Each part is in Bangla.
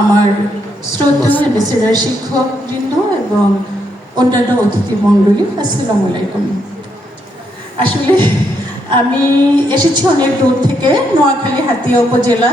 আমার শ্রদ্ধেয় এমএসির শিক্ষক বৃন্দ এবং অন্যান্য অতিথি মণ্ডলী আসসালামু আলাইকুম। আসলে আমি এসেছি অনেক দূর থেকে নোয়াখালী হাতিয়া উপজেলা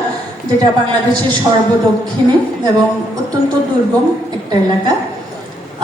যেটা বাংলাদেশের সর্বদক্ষিণে এবং অত্যন্ত দুর্গম একটা এলাকা।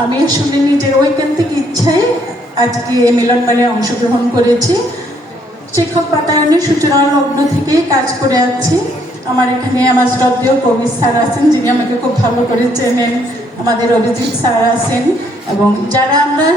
আমি আসলে নিজের ঐকান্তিক ইচ্ছায় আজকে এই মিলনমানে অংশগ্রহণ করেছি। শিক্ষক বাতায়নের সূচনা লগ্ন থেকেই কাজ করে আছি। আমার এখানে আমার শ্রদ্ধেয় কবি স্যার আছেন, যিনি আমাকে খুব ভালো করে চেনেন। আমাদের অভিজিৎ স্যার আছেন এবং যারা আমরা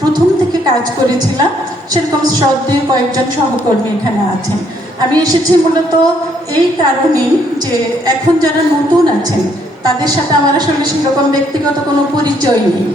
প্রথম থেকে কাজ করেছিলাম, সেরকম শ্রদ্ধেয় কয়েকজন সহকর্মী এখানে আছেন। আমি এসেছি মূলত এই কারণেই যে এখন যারা নতুন আছেন, তাদের সাথে আমার আসলে সেরকম ব্যক্তিগত কোনো পরিচয় নেই।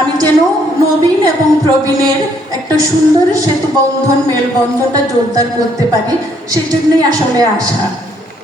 আমি যেন নবীন এবং প্রবীণের একটা সুন্দর সেতু বন্ধন মেলবন্ধনটা জোরদার করতে পারি, সেই জন্যই আসলে আসা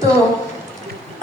তো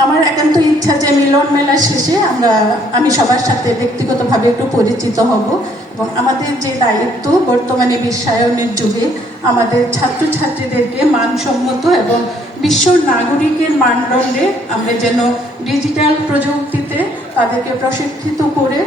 আমার একান্ত ইচ্ছা যে মিলন মেলা শেষে আমরা, আমি সবার সাথে ব্যক্তিগতভাবে একটু পরিচিত হব এবং আমাদের যে দায়িত্ব বর্তমানে বিশ্বায়নের যুগে, আমাদের ছাত্রছাত্রীদেরকে মানসম্মত এবং বিশ্ব নাগরিকের মানদণ্ডে আমরা যেন ডিজিটাল প্রযুক্তিতে তাদেরকে প্রশিক্ষিত করে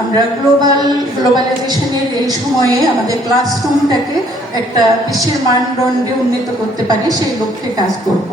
আমরা গ্লোবাল, গ্লোবালাইজেশনের এই সময়ে আমাদের ক্লাসরুমটাকে একটা বিশ্বের মানদণ্ডে উন্নীত করতে পারি, সেই লক্ষ্যে কাজ করব।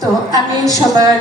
তো আমি সবার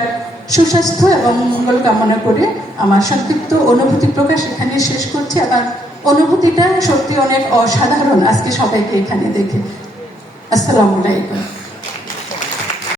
সুস্বাস্থ্য এবং মঙ্গল কামনা করে আমার সংক্ষিপ্ত অনুভূতি প্রকাশ এখানে শেষ করছি। আবার অনুভূতিটা সত্যি অনেক অসাধারণ। আজকে সবাইকে এখানে দেখে। আসসালামু আলাইকুম।